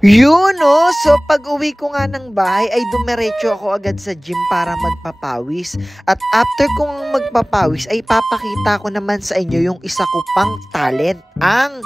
Yun, no? So, pag uwi ko nga ng bahay, ay dumiretso ako agad sa gym para magpapawis. At after kong magpapawis, ay papakita ko naman sa inyo yung isa ko pang talent, ang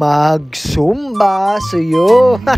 magsumba. So, yun.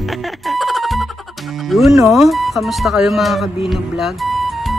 Yun no, kamusta kayo mga kabino vlog?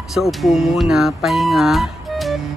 So upo muna, pahinga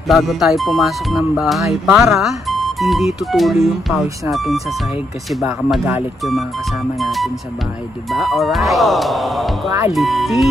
bago tayo pumasok ng bahay para hindi tutuloy yung pawis natin sa sahig kasi baka magalit yung mga kasama natin sa bahay, di ba? Alright. Quality.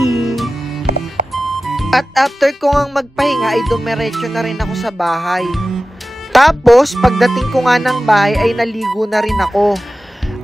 At after ko nga magpahinga, ay dumiretso na rin ako sa bahay. Tapos, pagdating ko nga ng bahay, ay naligo na rin ako.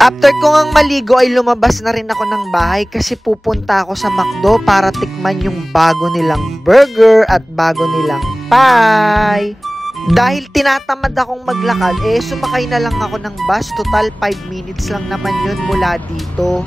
After ko nga maligo, ay lumabas na rin ako ng bahay kasi pupunta ako sa McDo para tikman yung bago nilang burger at bago nilang pie. Dahil tinatamad akong maglakad, eh sumakay na lang ako ng bus. Total 5 minutes lang naman yun mula dito.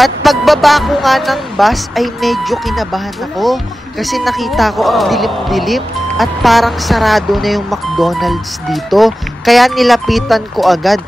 At pagbaba ko nga ng bus ay medyo kinabahan ako kasi nakita ko ang dilim-dilim at parang sarado na yung McDonald's dito. Kaya nilapitan ko agad.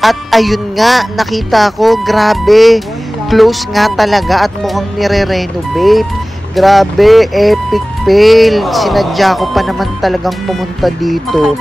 At ayun nga, nakita ko, grabe, close nga talaga at mukhang nire-renovate. Grabe, epic fail. Sinadya ko pa naman talagang pumunta dito.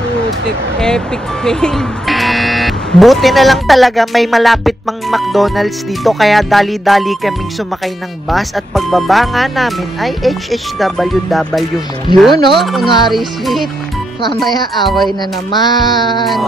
Putik, epic fail. Buti na lang talaga may malapit pang McDonald's dito kaya dali-dali kaming sumakay ng bus at pagbaba nga namin ay HHWW muna. Yun, no? Kunwari sweet. Mamaya away na naman.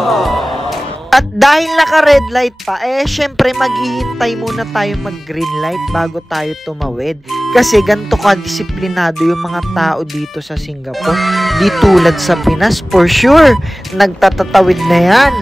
At dahil naka-red light pa, eh syempre maghihintay muna tayo mag-green light bago tayo tumawid. Kasi ganito ka-disiplinado yung mga tao dito sa Singapore. Di tulad sa Pinas, for sure, nagtatatawid na yan.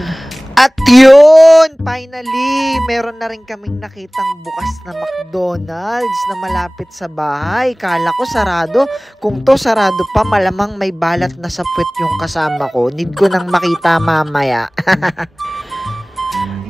At yun, finally, meron na rin kaming nakitang bukas na McDonald's na malapit sa bahay. Kala ko sarado. Kung to sarado pa, malamang may balat na sa puwet yung kasama ko. Need ko nang makita mamaya.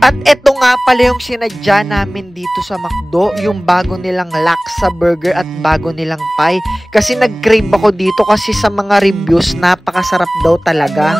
At eto nga pala yung sinadya namin dito sa McDo, yung bago nilang laksa burger at bago nilang pie. Kasi nag-crave ako dito kasi sa mga reviews, napakasarap daw talaga.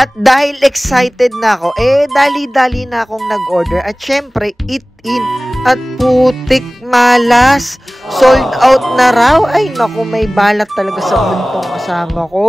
At dahil excited na ako, eh dali-dali na akong nag-order at syempre eat in at putik malas. Sold out na raw. Ay naku, may balat talaga sa puntong kasama ko.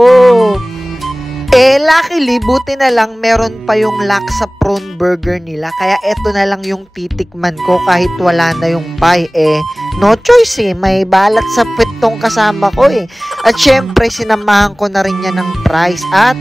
Eh, luckily, buti na lang meron pa yung laksa prawn burger nila. Kaya eto na lang yung titikman ko kahit wala na yung pie. Eh, no choice eh. May balat sa pitong kasama ko eh. At syempre, sinamahan ko na rin niya ng price. At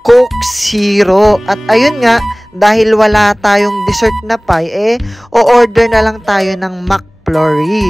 Coke Zero. At ayun nga, dahil wala tayong dessert na pie, eh, o-order na lang tayo ng McFlurry.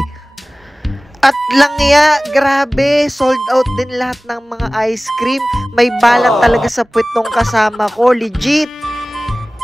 At langya, grabe, sold out din lahat ng mga ice cream. May balat talaga sa puwet nung kasama ko, legit.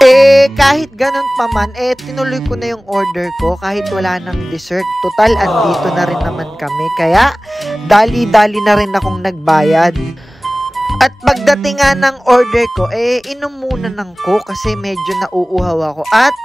Eh, kahit ganun pa man, eh, tinuloy ko na yung order ko kahit wala ng dessert. Total, andito na rin naman kami. Kaya, dali-dali na rin akong nagbayad. At pagdating nga ng order ko, eh, inom muna ng coke kasi medyo nauuhaw ako. At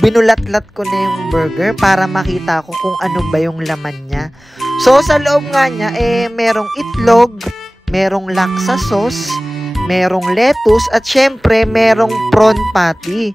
binulat-lat ko na yung burger para makita ko kung ano ba yung laman niya. So, sa loob nga niya, eh, merong itlog, merong laksa sauce, merong lettuce, at syempre, merong prawn patty.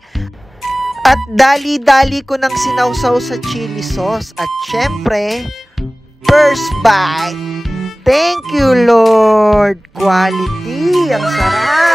At dali-dali ko nang sinawsaw sa chili sauce. At syempre, first bite. Thank you, Lord. Quality. Ang sarap.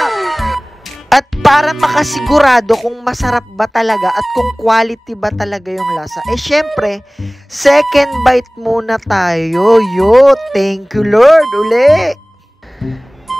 Para makasigurado kung masarap ba talaga at kung quality ba talaga yung lasa, eh syempre, second bite muna tayo. Yo, thank you Lord, uli.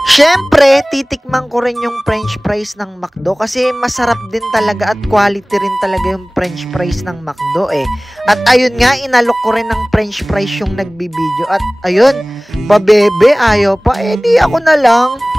Syempre, titikman ko rin yung french fries ng McDo kasi masarap din talaga at quality rin talaga yung french fries ng McDo eh. At ayun nga, inalok ko rin ng french fries yung nagbibideo. At ayun, pabebe, ayaw pa. Eh di ako na lang.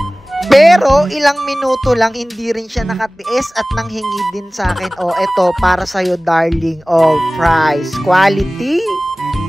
Pero ilang minuto lang hindi rin siya nakatiis at nanghingi din sa akin. Oh, eto para sa iyo darling. Oh, price, quality.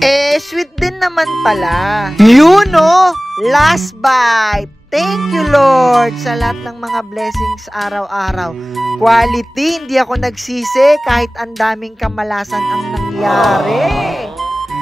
Eh, sweet din naman pala. You know, last bite. Thank you, Lord, sa lahat ng mga blessings araw-araw. Quality, hindi ako nagsisi kahit ang daming kamalasan ang nangyari.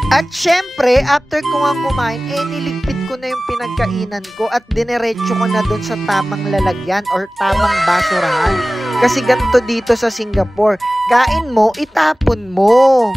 At syempre, after ko nga kumain, eh niligpit ko na yung pinagkainan ko at dinerecho ko na doon sa tamang lalagyan or tamang basurahan. Kasi ganito dito sa Singapore, kain mo, itapon mo.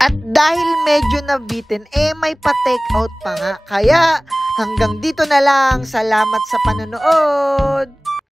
At dahil medyo nabitin, eh may pa-take out pa nga. Kaya hanggang dito na lang. Salamat sa panonood!